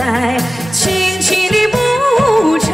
在青青的牧场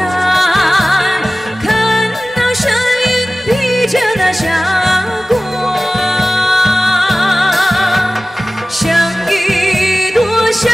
看那神鹰披着那霞光像一朵祥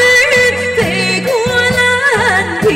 云飞过蓝天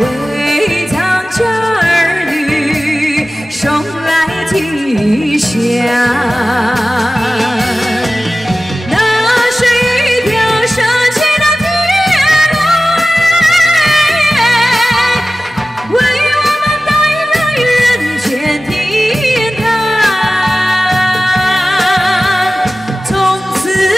为藏家儿女送来吉祥。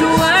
you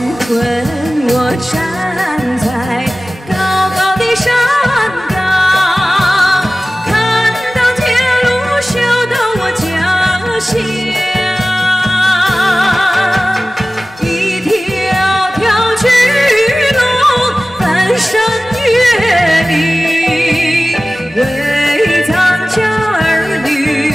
灵魂我站在